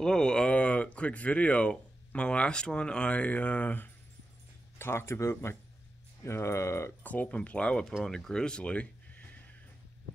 Hello, uh, quick video. My last one, I uh, talked about my uh, and plow I put on the Grizzly.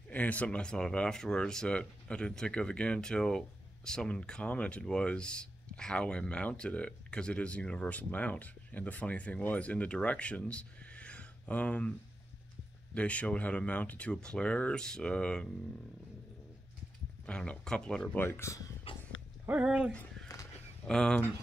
And something I thought of afterwards that I didn't think of again until someone commented was how I mounted it, because it is a universal mount. And the funny thing was, in the directions, um, they showed how to mount it to a Polaris, um, I don't know, a couple other bikes. Hi, Harley. Um,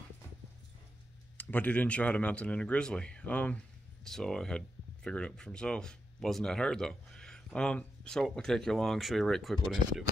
but they didn't show how to mount it in a Grizzly. Um, so I had figured it out for myself. Wasn't that hard though. Um, so I'll take you along, show you right quick what I had to do.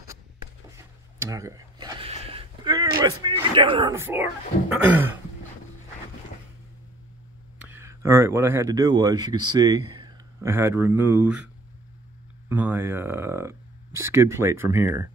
Okay. Bear with me, get down on the floor. All right, what I had to do was, you can see, I had to remove my uh, skid plate from here.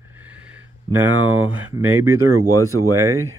Now, maybe there was a way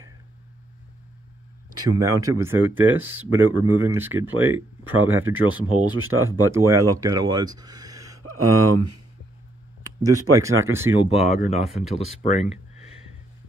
to mount it without this, without removing the skid plate. Probably have to drill some holes or stuff, but the way I looked at it was, um, this bike's not going to see no bog or nothing until the spring.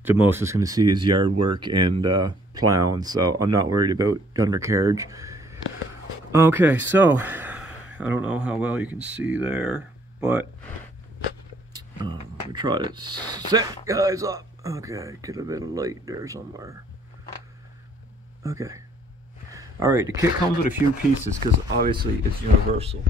The most it's going to see is yard work and uh, plowing, so I'm not worried about undercarriage. Okay, so, I don't know how well you can see there, but um, we try to set guys up. Okay, a bit of light there somewhere. Okay. All right, the kit comes with a few pieces because obviously it's universal.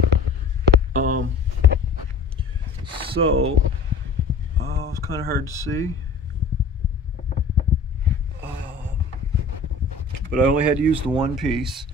Um, so, oh, it's kind of hard to see. Um, but I only had to use the one piece.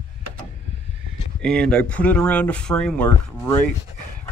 And I put it around the framework right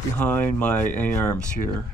behind my A-arms here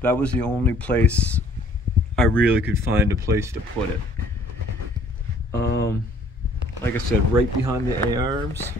that was the only place I really could find a place to put it. Um, like I said, right behind the A-arms.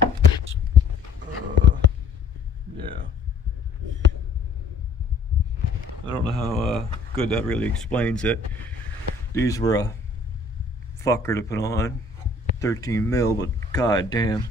Uh, yeah. I don't know how uh, good that really explains it. These were a fucker to put on. 13 mil, but god damn.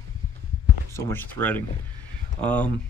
So much threading. Um,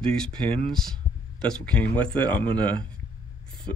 these pins that's what came with it. I'm gonna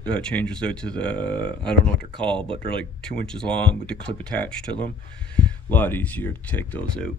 uh, change this out to the, I don't know what they're called, but they're like two inches long with the clip attached to them. A lot easier to take those out.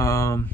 Um,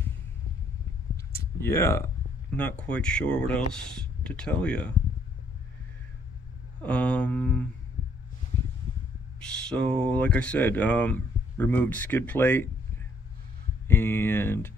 yeah, not quite sure what else to tell you. Um, so like I said, um, removed skid plate and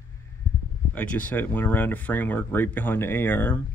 I just had went around the framework right behind the A-arm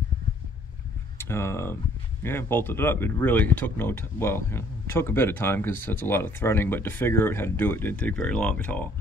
um, yeah, bolted it up. It really it took no time. Well, you know, took a bit of time because that's a lot of threading, but to figure out how to do it didn't take very long at all.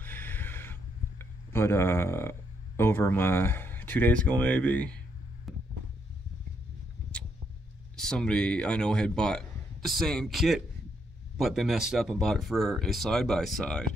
But uh, over my two days ago, maybe, somebody I know had bought the same kit, but they messed up and bought it for a side by side,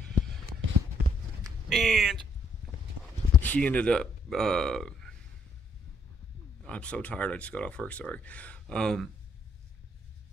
and he ended up. Uh, I'm so tired. I just got off work. Sorry. Um,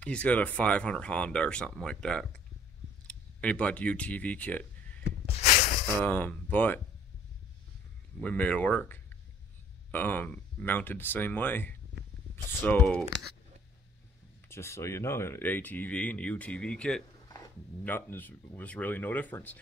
he's got a 500 Honda or something like that. And he bought the UTV kit. Um, but we made it work. Um, mounted the same way. So, just so you know, ATV and UTV kit, nothing was really no difference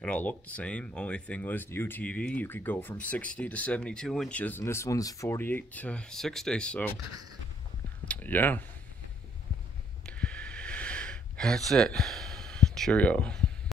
it all looked the same. Only thing was the UTV, you could go from 60 to 72 inches, and this one's 48 to 60, so yeah. That's it. Cheerio.